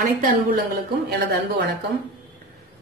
அனைத்து அன்புள்ளங்களுக்கும் எனது அன்பு வணக்கம்.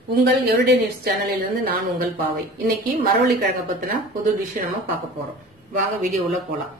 உங்கள் எவ்ரிடே நியூஸ் சேனலிலிருந்து நான் உங்கள் பாவை. இன்னைக்கு மரவள்ளி கிழங்க பத்தின புது டிஷ் நம்ம பார்க்க போறோம். வாங்க வீடியோ உள்ள போலாம்.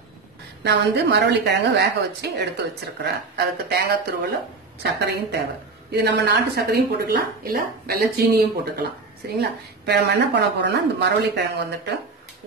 நான் வந்து மரவள்ளி கிழங்க வேக வச்சு எடுத்து வச்சிருக்கிறேன். அதுக்கு தேங்காய் துருவலும் சர்க்கரையும் தேவை. இது நம்ம நாட்டு சர்க்கரையும் போட்டுக்கலாம் இல்ல வெள்ளை சீனியும் போட்டுக்கலாம். சரிங்களா? இப்ப நம்ம என்ன பண்ண போறோம்னா இந்த மரவள்ளி கிழங்கு வந்துட்டு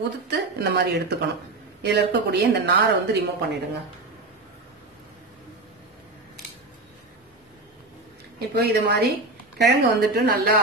உதுத்து இந்த மாதிரி எடுத்துக்கணும். இதுல இருக்கக்கூடிய இந்த நாரை வந்து ரிமூவ் பண்ணிடுங்க. இப்போ இது மாதிரி கிழங்கு வந்துட்டு நல்லா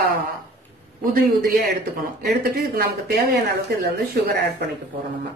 உதிரி உதிரியா எடுத்துக்கணும். எடுத்துட்டு இதுக்கு நமக்கு தேவையான அளவுக்கு இதுல வந்து சுகர் ஆட் பண்ணிக்க போறோம் நம்ம.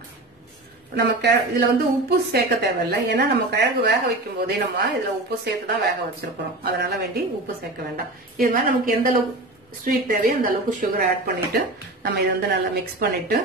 நம்ம இதுல வந்து உப்பு சேர்க்க தேவையில்லை. ஏன்னா நம்ம கிழங்கு வேக வைக்கும் போதே நம்ம இதுல உப்பு சேர்த்து தான் வேக வச்சிருக்கிறோம். அதனால வேண்டி உப்பு சேர்க்க வேண்டாம். இது மாதிரி நமக்கு எந்த அளவுக்கு ஸ்வீட் தேவையோ அந்த அளவுக்கு சுகர் ஆட் பண்ணிட்டு நம்ம இதை வந்து நல்லா மிக்ஸ் பண்ணிட்டு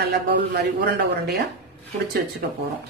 நல்லா பவுல் மாதிரி உருண்டை உருண்டையா புடிச்சு வச்சுக்க போறோம்.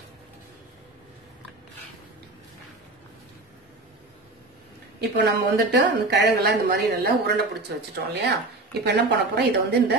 இப்போ நம்ம வந்துட்டு இந்த கிழங்கெல்லாம் இந்த மாதிரி நல்லா உருண்டை பிடிச்சி வச்சுட்டோம் இல்லையா? இப்போ என்ன பண்ண போறோம்? இதை வந்து இந்த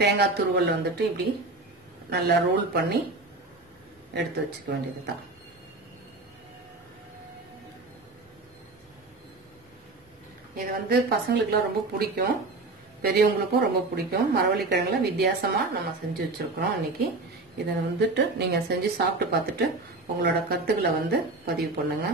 தேங்காய் துருவல் வந்துட்டு இப்படி நல்லா ரோல் பண்ணி எடுத்து வச்சுக்க வேண்டியது தான் இது வந்து பசங்களுக்குலாம் ரொம்ப பிடிக்கும். பெரியவங்களுக்கும் ரொம்ப பிடிக்கும். மரவள்ளி கிழங்குல வித்தியாசமா நம்ம செஞ்சு வச்சிருக்கிறோம் இன்னைக்கு. இதை வந்துட்டு நீங்க செஞ்சு சாப்பிட்டு பார்த்துட்டு உங்களோட கருத்துக்களை வந்து பதிவு பண்ணுங்க.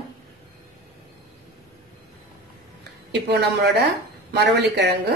இப்போ நம்மளோட மரவள்ளி கிழங்கு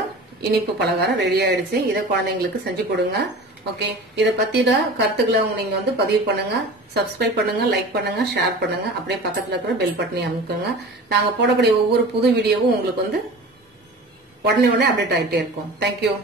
இனிப்பு பலகாரம் ரெடி ஆயிடுச்சு. இதை குழந்தைங்களுக்கு செஞ்சு கொடுங்க. ஓகே இதை பத்தின கருத்துக்களை நீங்க வந்து பதிவு பண்ணுங்க. சப்ஸ்கிரைப் பண்ணுங்க லைக் பண்ணுங்க ஷேர் பண்ணுங்க. அப்படியே பக்கத்துல இருக்கிற பெல் பட்டனை அமைக்குங்க நாங்க போடக்கூடிய ஒவ்வொரு புது வீடியோவும் உங்களுக்கு வந்து உடனே உடனே அப்டேட் ஆகிட்டே இருக்கும். தேங்க்யூ